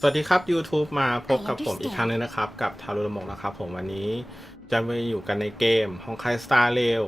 สวัสดีครับ YouTube มาพบกับผมอีกครั้งหนึงนะครับ กับทารุณมกนะครับ ผมวันนี้จะมาอยู่กันในเกมฮองไคสตาร์เรล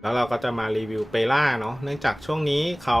แล้วเราก็จะมารีวิวเปล่าเนาะเนื่องจากช่วงนี้เขา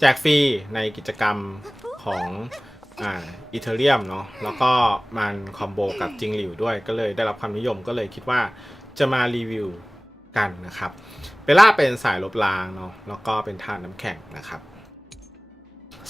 แจกฟรีในกิจกรรมของอ่าอีเทเรียมเนาะแล้วก็มันคอมโบกับจิงหลิวด้วยก็เลยได้รับความนิยมก็เลยคิดว่าจะมารีวิวกันนะครับเปล่าเป็นสายลบล้างเนาะแล้วก็เป็นธาตุน้ำแข็งนะครับ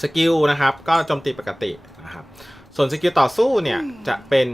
สกิลนะครับก็โจมตีปกตินะครับส่วนสกิลต่อสู้เนี่ยจะเป็น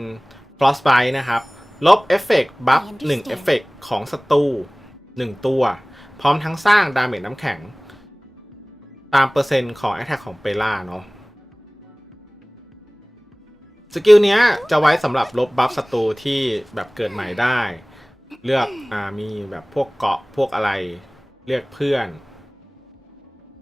frostbite นะครับ ลบเอฟเฟกต์บัฟ I หนึ่ง understand เอฟเฟกต์ของศัตรูหนึ่งตัว พร้อมทั้งสร้างดาเมจน้ำแข็ง ตามเปอร์เซ็นต์ของ a t t a c k ของเปล่าเนาะสกิลเนี้ยจะไว้สำหรับลบบัฟศัตรูที่แบบเกิดใหม่ได้ เลือกอ่ามีแบบพวกเกาะพวกอะไรเรียกเพื่อน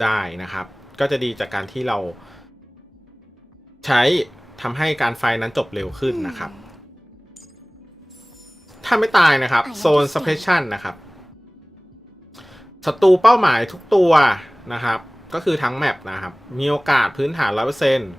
ได้นะครับ ก็จะดีจากการที่เรา ใช้ทำให้การไฟนั้นจบเร็วขึ้นนะครับ ถ้าไม่ตายนะครับ I โซน understand suppression นะครับศัตรูเป้าหมายทุกตัวนะครับ ก็คือทั้งแมปนะครับ มีโอกาสพื้นฐาน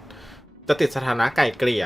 100%จะติดสถานะไก่เกลี่ย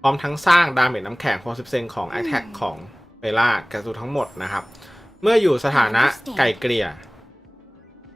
พร้อมทั้งสร้างดาเมจน้ำแข็ง60%ของ Attack ของเบล่าแกสูทั้งหมดนะครับ เมื่ออยู่สถานะ I understand ไก่เกลี่ย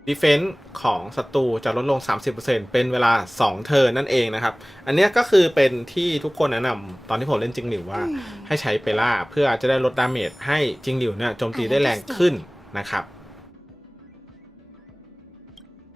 ดีเฟน s ์ของศัตรูจะลดลง 30%เป็นเวลา 2 เทิร์นนั่นเองนะครับ อันเนี้ยก็คือเป็นที่ทุกคนแนะนำตอนที่ผมเล่นจิงหลิวว่า ให้ใช้เปล่าเพื่อจะได้ลดดาเมจให้จิงหลิวเนี่ยโจมตีได้แรงขึ้นนะครับ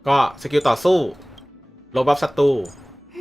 ก็สกิลต่อสู้ลบบัฟศัตรู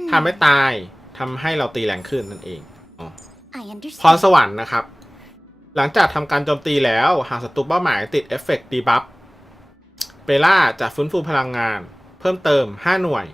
ถ้าไม่ตายทำให้เราตีแรงขึ้นนั่นเองอ๋อ I พร understand สวรรค์นะครับ หลังจากทำการโจมตีแล้วหากศัตรูเป้าหมายติดเอฟเฟกต์ดีบัฟเปล่าจะฟื้นฟูพลังงาน เพิ่มเติม 5 หน่วย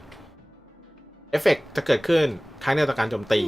เอฟเฟกต์จะเกิดขึ้นครั้งเดียวต่อการโจมตี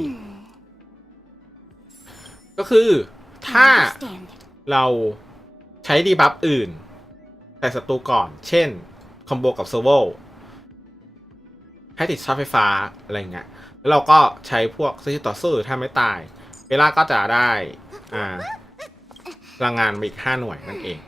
ก็คือถ้าเราใช้ดีบัฟอื่น แต่ศัตรูก่อน เช่น คอมโบกับเซอร์โวให้ติดชาร์จไฟฟ้า อะไรเงี้ย แล้วเราก็ใช้พวกสกิลต่อสู้หรือถ้าไม่ตายเวลาก็จะได้ อ่าพลังงานมาอีก 5 หน่วยนั่นเอง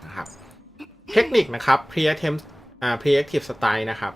เทคนิคนะครับ Preemptive Preemptive Strike นะครับ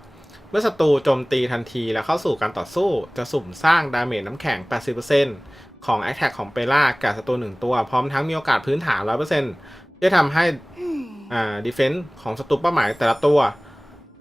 เมื่อศัตรูโจมตีทันทีแล้วเข้าสู่การต่อสู้ จะสุ่มสร้างดาเมจน้ำแข็ง 80%ของ Attack ของเปล่ากับศัตรูหนึ่งตัว พร้อมทั้งมีโอกาสพื้นฐาน 100%ที่ทำให้อ่า defense ของศัตรูเป้าหมายแต่ละตัว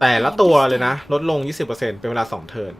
แต่ละตัวเลยนะ ลดลง 20%เป็นเวลา 2 เทิร์น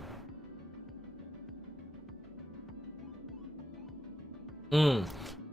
อืม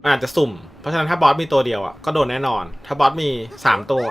อาจจะสุ่ม เพราะฉะนั้นถ้าบอสมีตัวเดียวอะก็โดนแน่นอน ถ้าบอสมี3ตัว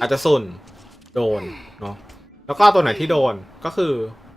อาจจะสุ่นโดนเนาะแล้วก็ตัวไหนที่โดนก็คือ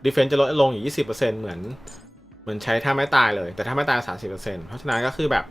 defense จะลดลงอยู่20%เหมือน เหมือนใช้ถ้าไม่ตายเลย แต่ถ้าไม่ตาย 30%เพราะฉะนั้นก็คือแบบ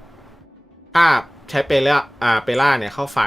ถ้าใช้เปล่าอ่าเปล่าเนี่ยเข้าไฟ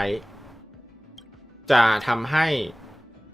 จะทำให้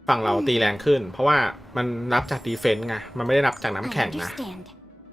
ฝั่งเราตีแรงขึ้น เพราะว่ามันนับจากดีเฟนต์ไง มันไม่ได้นับจากน้ำ I แข็งนะ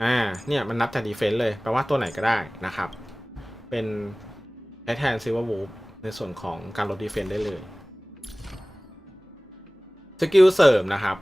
อ่า เนี่ยมันนับจากดีเฟนต์เลย แปลว่าตัวไหนก็ได้นะครับ เป็นใช้แทนซิลเวอร์วูฟในส่วนของการลดดีเฟนต์ได้เลย สกิลเสริมนะครับ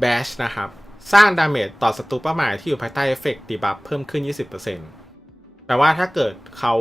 แบชนะครับ สร้างดาเมจต่อศัตรูเป้าหมายที่อยู่ภายใต้เอฟเฟกต์ดีบัฟเพิ่มขึ้น 20%แปลว่าถ้าเกิดเขา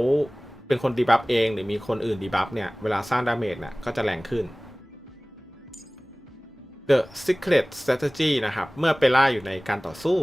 เป็นคนดีบัฟเองหรือมีคนอื่นดีบัฟเนี่ย เวลาสร้างดาเมจเนี่ยก็จะแรงขึ้น The Secret Strategy นะครับ เมื่อเปล่าอยู่ในการต่อสู้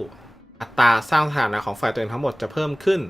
อัตราสร้างสถานะของฝ่ายตัวเองทั้งหมดจะเพิ่มขึ้น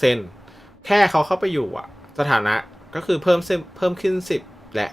10% แค่เขาเข้าไปอยู่อะสถานะก็คือเพิ่มเพิ่มขึ้น10แหละ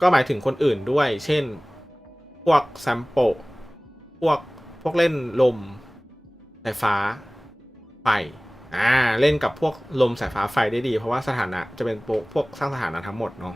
ก็หมายถึงคนอื่นด้วย เช่น พวกแซมโปพวกพวกเล่นลมสายฟ้าไฟอ่าเล่นกับพวกลมสายฟ้าไฟได้ดี เพราะว่าสถานะจะเป็นพวกสร้างสถานะทั้งหมดเนาะ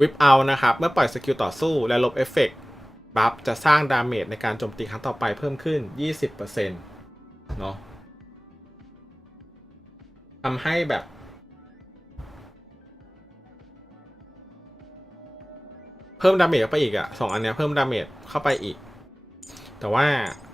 วิปเอานะครับ เมื่อปล่อยสกิลต่อสู้และลบเอฟเฟกต์บัฟจะสร้างดาเมจในการโจมตีครั้งต่อไปเพิ่มขึ้น 20% เนาะทำให้แบบ เพิ่มดาเมจเข้าไปอีกอะสองอันเนี้ยเพิ่มดาเมจเข้าไปอีก แต่ว่า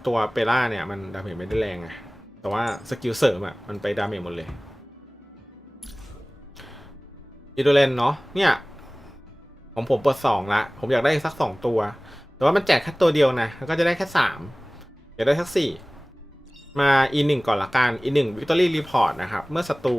ตัวเปล่าเนี่ยมันดาเมจไม่ได้แรงไงแต่ว่าสกิลเสริมอะมันไปดาเมจหมดเลยอีโดเลนเนาะเนี่ยของผมเปิดสองละ ผมอยากได้สักสองตัว แต่ว่ามันแจกแค่ตัวเดียวนะแล้วก็จะได้แค่สามอยากได้สักสี่ มาอีหนึ่งก่อนละกันอีหนึ่งวิกตอรี่รีพอร์ตนะครับ เมื่อศัตรู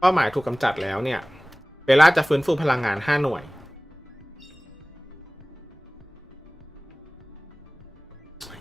เป้าหมายถูกกำจัดแล้วเนี่ยเปล่าจะฟื้นฟูพลังงาน 5 หน่วย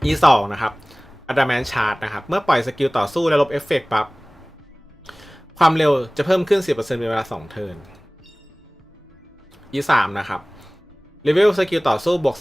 E 2 นะครับ Adamant Charge นะครับ เมื่อปล่อยสกิลต่อสู้และลบเอฟเฟกต์ปั๊บ ความเร็วจะเพิ่มขึ้น 10%เป็นเวลา 2 เทิร์น E 3 นะครับเลเวลสกิลต่อสู้บวก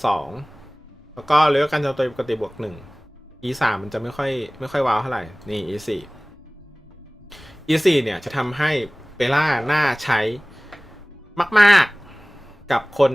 2 แล้วก็เลเวลการโจมตีปกติบวก 1 E 3มันจะไม่ค่อยไม่ค่อยว้าวเท่าไหร่ นี่ E 4 E 4เนี่ยจะทำให้เปล่าหน่าใช้มาก ๆ กับคน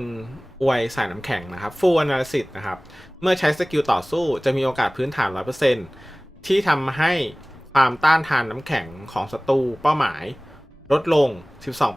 อวยสายน้ำแข็งนะครับ Full Analysis นะครับ เมื่อใช้สกิลต่อสู้จะมีโอกาสพื้นฐาน 100%ที่ทำให้ความต้านทานน้ำแข็งของศัตรูเป้าหมาย ลดลง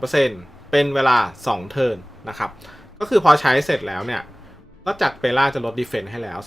12%เป็นเวลา 2 เทิร์นนะครับ ก็คือพอใช้เสร็จแล้วเนี่ย นอกจากเปล่าจะลดดีเฟน s ์ให้แล้ว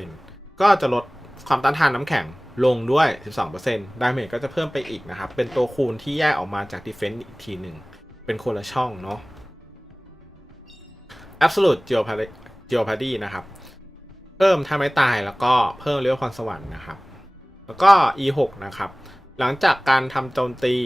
30%ก็จะลด ความต้านทานน้ำแข็งลงด้วย 12%ดาเมจก็จะเพิ่มไปอีกนะครับ เป็นตัวคูณที่แยกออกมาจากดีเฟน s ์อีกทีหนึ่ง เป็นคนละช่องเนาะ Absolute Jeopardy Jeopardy นะครับ เพิ่มถ้าไม่ตายแล้วก็เพิ่มเลี้ยวพรสวรรค์นะครับ แล้วก็ E6 นะครับ หลังจากการทำโจมตี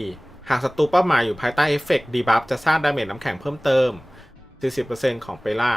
หากศัตรูเป้าหมายอยู่ภายใต้เอฟเฟกต์ดีบัฟจะสร้างดาเมจน้ำแข็งเพิ่มเติม 40%ของเปล่า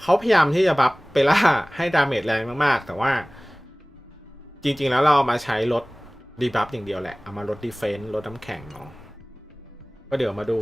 เขาพยายามที่จะบัฟเปล่าให้ดาเมจแรงมากๆ แต่ว่า จริง ๆ แล้วเราเอามาใช้ลดดีบัฟอย่างเดียวแหละ เอามาลดดีเฟน s ์ลดน้ำแข็งเนาะก็เดี๋ยวมาดู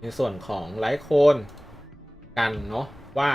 ในส่วนของไลท์โคนกันเนาะว่า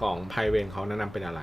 ของไพเวนเขาแนะนำเป็นอะไร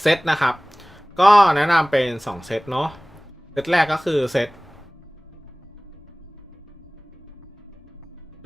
เซตนะครับ ก็แนะนำเป็น 2 เซตเนาะเซตแรกก็คือเซต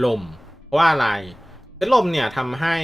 ลม เพราะว่าอะไรเซตลมเนี่ยทำให้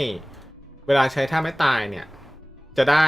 เวลาใช้ท่าไม่ตายเนี่ย จะได้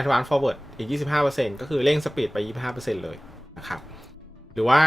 Advance Forward อีก 25%ก็คือเร่งสปีดไป 25%เลยนะครับ หรือว่า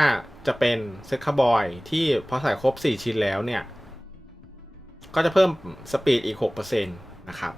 จะเป็นเซตคาร์บอยที่พอใส่ครบ 4 ชิ้นแล้วเนี่ย ก็จะเพิ่มสปีดอีก 6%นะครับ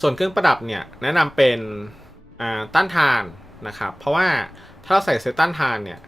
ส่วนเครื่องประดับเนี่ย แนะนำเป็นต้านทานนะครับ เพราะว่าถ้าเราใส่เซตต้านทานเนี่ย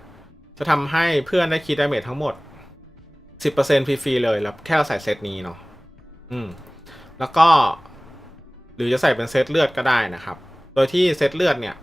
จะทำให้เพื่อนได้คีดดาเมจทั้งหมด 10%ฟรีๆเลยแล้วแค่เราใส่เซตนี้เนาะอืมแล้วก็หรือจะใส่เป็นเซตเลือดก็ได้นะครับ โดยที่เซตเลือดเนี่ย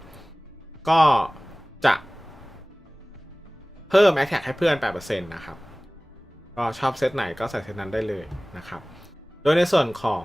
ก็จะ เพิ่มแอคแท็กให้เพื่อน8%นะครับ ก็ชอบเซตไหนก็ใส่เซตนั้นได้เลยนะครับ โดยในส่วนของ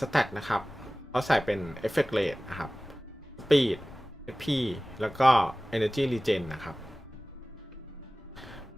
สแตทนะครับเขาใส่เป็น Effect Rate นะครับ Speed HP แล้วก็ Energy Regen นะครับ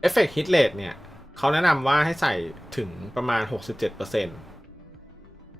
Effect Hit Rate เนี่ย เขาแนะนำว่าให้ใส่ถึงประมาณ 67%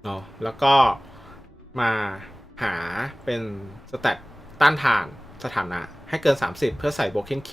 เนาะแล้วก็มาหาเป็นสแตทต้านทานสถานะ ให้เกิน 30 เพื่อใส่ Broken Q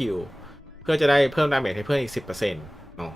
เพื่อจะได้เพิ่มดาเมจให้เพื่อนอีก 10%เนาะ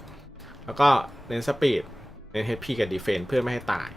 แล้วก็เน้นสปีดเน้น HP กับ Defense เพื่อไม่ให้ตาย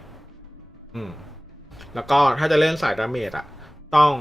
อืม แล้วก็ถ้าจะเล่นสายดาเมจอะต้อง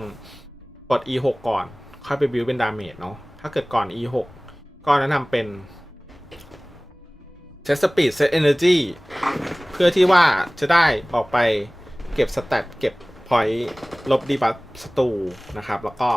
กด E6 ก่อน ค่อยไปบิวเป็นดาเมจเนาะ ถ้าเกิดก่อน E6 ก็แนะนำเป็น ตสปีดเซตเอเนอร์จีเพื่อที่ว่าจะได้ออกไปเก็บสแตทเก็บพอยต์ลบดีบัฟสตูนะครับ แล้วก็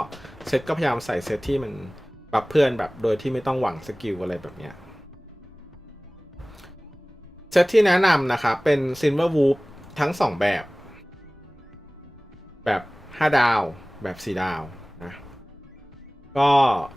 เซตก็พยายามใส่เซตที่มันบัฟเพื่อนแบบโดยที่ไม่ต้องหวังสกิลอะไรแบบเนี้ยเซตที่แนะนำนะครับ เป็น Silver Wolf ทั้ง 2 แบบ แบบ 5 ดาวแบบ 4 ดาวนะก็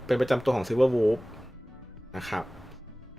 เป็นประจำตัวของ Silver Wolf นะครับ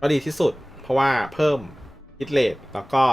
ก็ดีที่สุด ราะว่าเพิ่ม hit rate แล้วก็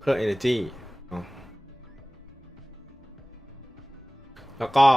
เพิ่ม energy แล้วก็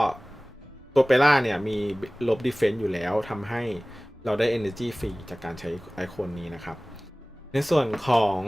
ตัวเปล่าเนี่ยมีลบ defense อยู่แล้วทำให้เราได้ energy ฟรีจากการใช้ไอคอนนี้นะครับ ในส่วนของ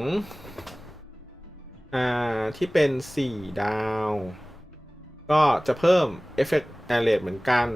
อ่าที่เป็น 4 ดาว ก็จะเพิ่ม Effect a r r a t เหมือนกัน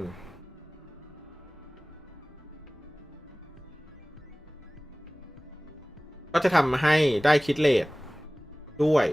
ก็จะทำให้ได้คิดเลทด้วย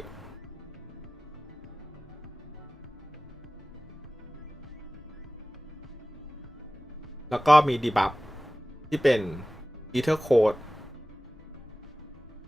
แล้วก็มีดีบัฟที่เป็น Ether Code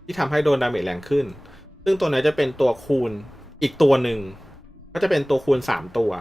ที่ทำให้โดนดาเมจแรงขึ้น ซึ่งตัวนี้จะเป็นตัวคูณอีกตัวหนึ่ง ก็จะเป็นตัวคูณ 3 ตัว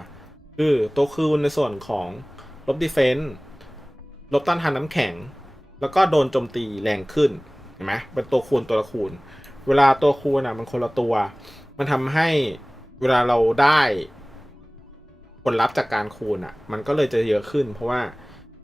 คือตัวคูณในส่วนของลบดีเฟน s ์ลบต้านทานน้ำแข็ง แล้วก็โดนโจมตีแรงขึ้น เห็นไหมเป็นตัวคูณตัวละคูณ เวลาตัวคูณอะ มันคนละตัว มันทำให้เวลาเราได้ผลลัพธ์จากการคูณอะ มันก็เลยจะเยอะขึ้น เพราะว่า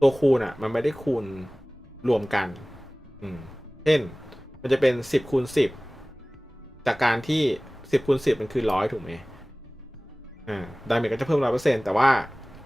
ตัวคูณอะ มันไม่ได้คูณรวมกัน อืม เช่น มันจะเป็นสิบคูณสิบจากการที่สิบคูณสิบมันคือร้อยถูกไหมอ่าดาเมจก็จะเพิ่มร้อยเปอร์เซ็นต์แต่ว่า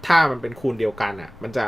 ถ้ามันเป็นคูณเดียวกันอะ มันจะ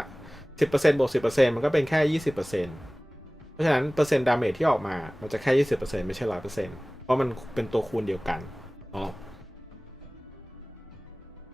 สิบเปอร์เซ็นต์บวกสิบเปอร์เซ็นต์มันก็เป็นแค่ยี่สิบเปอร์เซ็นเพ ราะฉะนั้นเปอร์เซ็นต์ดาเมจที่ออกมา มันจะแค่ยี่สิบเปอร์เซ็นไม่ใช่ร้อยเปอร์เซ็นเพราะมันเป็นตัวคูณเดียวกันเนาะ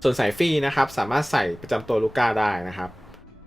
ส่วนสายฟรีนะครับ สามารถใส่ประจำตัวลูก้าได้นะครับ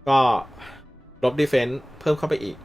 ก็ลบดีเฟน s ์เพิ่มเข้าไปอีก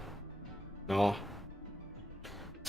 เนาะ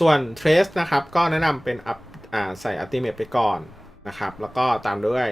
ส่วน Trace นะครับ ก็แนะนำเป็นอัพอ่าใส่อัติเมตไปก่อนนะครับ แล้วก็ตามด้วย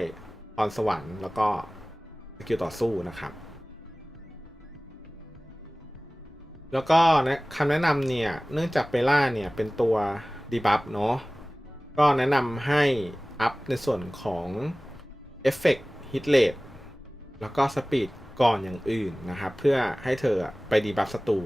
พรสวรรค์แล้วก็สกิลต่อสู้นะครับ แล้วก็นะคำแนะนำเนี่ย เนื่องจากเปล่าเนี่ยเป็นตัวดีบัฟเนาะ ก็แนะนำให้อัพในส่วนของเอฟเฟกต์ฮิตเลทแล้วก็สปีดก่อนอย่างอื่นนะครับ เพื่อให้เธอไปดีบัฟศัตรู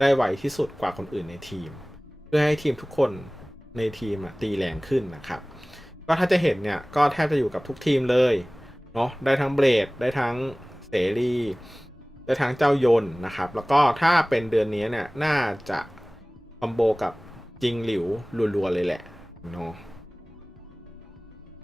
ได้ไวที่สุดกว่าคนอื่นในทีม เพื่อให้ทีมทุกคนในทีมตีแรงขึ้นนะครับ ก็ถ้าจะเห็นเนี่ย ก็แทบจะอยู่กับทุกทีมเลยเนาะได้ทั้งเบลดได้ทั้งเสรี ได้ทั้งเจ้ายนนะครับ แล้วก็ถ้าเป็นเดือนนี้เนี่ยน่าจะคอมโบกับจิงหลิวรัวๆเลยแหละเนาะ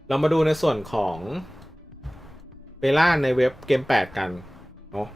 เรามาดูในส่วนของเปล่าในเว็บเกม 8 กันเนาะ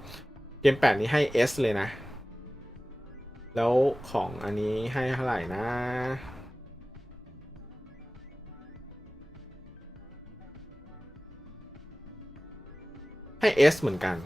เกม 8 นี้ให้ S เลยนะ แล้วของอันนี้ให้เท่าไหร่นะให้ S เหมือนกัน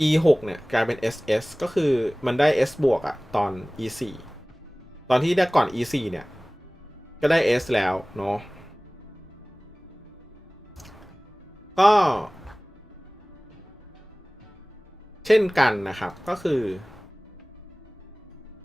E 6เนี่ยกลายเป็น SS ก็คือมันได้ S บวกอะตอน E 4ตอนที่ได้ก่อน E 4เนี่ย ก็ได้ S แล้วเนาะก็ เช่นกันนะครับ ก็คือ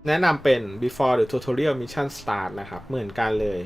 แนะนำเป็น before the tutorial mission start นะครับ เหมือนกันเลย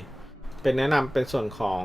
เป็นแนะนำเป็นส่วนของ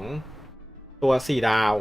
ตัว 4 ดาว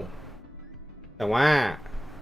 แต่ว่า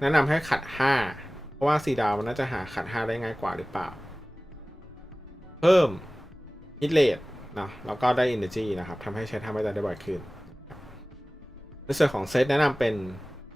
แนะนำให้ขัด 5 เพราะว่า4ดาวมันน่าจะหาขัด5ได้ง่ายกว่าหรือเปล่า เพิ่ม hit rate เนะแล้วก็ได้ energy นะครับทำให้ใช้ทำให้ได้บ่อยขึ้นในส่วนของเซตแนะนำเป็น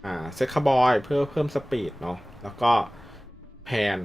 อ่าเซตคาร์บอยเพื่อเพิ่มสปีดเนาะแล้วก็แพน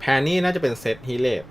แพนนี่น่าจะเป็นเซตฮีเลต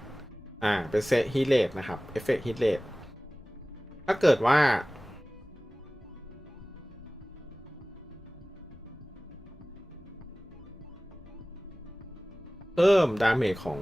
อ่าเป็นเซตฮีเลตนะครับเอฟเฟกต์ฮีเลตถ้าเกิดว่า เพิ่มดาเมจของ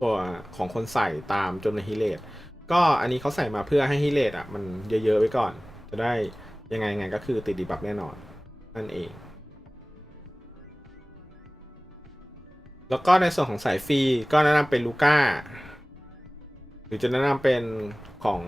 ตัวของคนใส่ตามจนในฮีเลตก็อันนี้เขาใส่มาเพื่อให้ฮีเลตอะมันเยอะๆไว้ก่อน จะได้ยังไงไงก็คือติดดีบัฟแน่นอนนั่นเอง แล้วก็ในส่วนของสายฟรีก็แนะนำเป็นลูก้า หรือจะแนะนำเป็นของ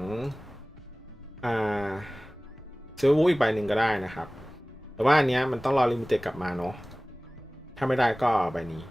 อ่าซิลวูอีกใบหนึ่งก็ได้นะครับ แต่ว่าอันเนี้ยมันต้องรอลิมิเต็ดกลับมาเนาะถ้าไม่ได้ก็ใบนี้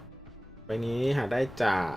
ใบนี้หาได้จาก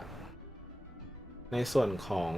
ในส่วนของ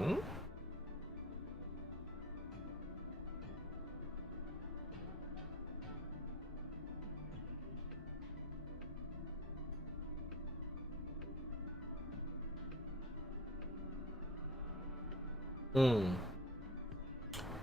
อืม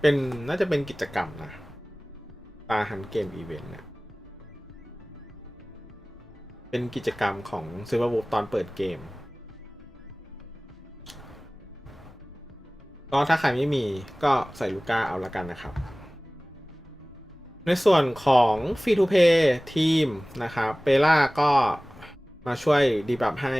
เป็นน่าจะเป็นกิจกรรมนะปาฮันเกมอีเวนต์เนี่ย เป็นกิจกรรมของซื้อมาบุตอนเปิดเกม ก็ถ้าใครไม่มีก็ใส่ลูก้าเอาละกันนะครับ ในส่วนของฟรีทูเพย์ทีมนะครับเปล่าก็มาช่วยดีบัฟให้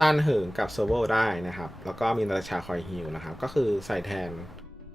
ต้านเหิงกับเซอร์เวอร์ได้นะครับ แล้วก็มีนาตาชาคอยฮิลนะครับ ก็คือใส่แทน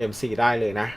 MC ได้เลยนะ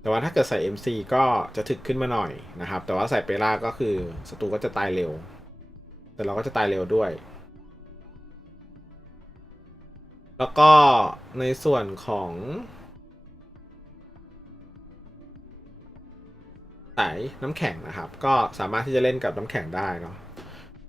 แต่ว่าถ้าเกิดใส่ MC ก็จะถึกขึ้นมาหน่อยนะครับ แต่ว่าใส่เปล่าก็คือศัตรูก็จะตายเร็ว แต่เราก็จะตายเร็วด้วย แล้วก็ในส่วนของสายน้ำแข็งนะครับ ก็สามารถที่จะเล่นกับน้ำแข็งได้เนาะ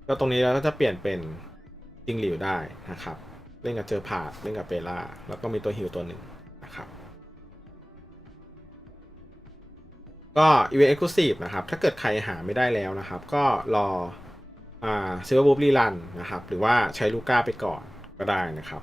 ก็ตรงนี้เราก็จะเปลี่ยนเป็นจิงหลิวได้นะครับ เล่นกับเจอผาดเล่นกับเปล่าแล้วก็มีตัวฮิวตัวหนึ่งนะครับก็ Event Exclusive นะครับ ถ้าเกิดใครหาไม่ได้แล้วนะครับ ก็รอ ซิลเวอร์บูฟรีรันนะครับ หรือว่าใช้ลูก้าไปก่อนก็ได้นะครับ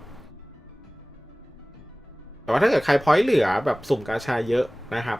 แต่ว่าถ้าเกิดใครพอยต์เหลือแบบสุ่มกาชาเยอะนะครับ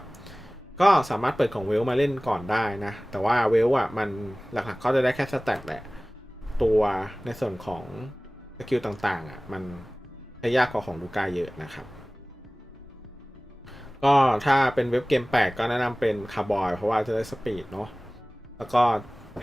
ก็สามารถเปิดของเวลมาเล่นก่อนได้นะ แต่ว่าเวลอะมันหลักๆก็จะได้แค่สแต็กแหละ ตัวในส่วนของสกิลต่างๆอะมันใช้ยากกว่าของลูก้าเยอะนะครับก็ถ้าเป็นเว็บเกมแปลกก็แนะนำเป็นคาร์บอย เพราะว่าจะได้สปีดเนาะแล้วก็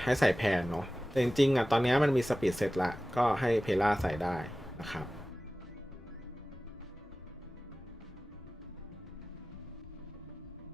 ให้ใส่แพนเนาะ แต่จริงๆอะตอนนี้มันมีสปีดเซตละ ก็ให้เพล่าใส่ได้นะครับ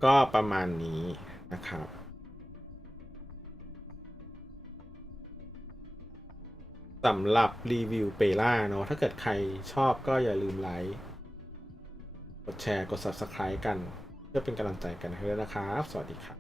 ก็ประมาณนี้นะครับ สำหรับรีวิวเปล่าเนาะถ้าเกิดใครชอบก็อย่าลืมไลค์ กดแชร์ กด Subscribe กัน เพื่อเป็นกำลังใจกันให้ด้วยนะครับ สวัสดีครับ